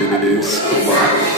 Tererê, Escobar.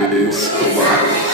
What is. the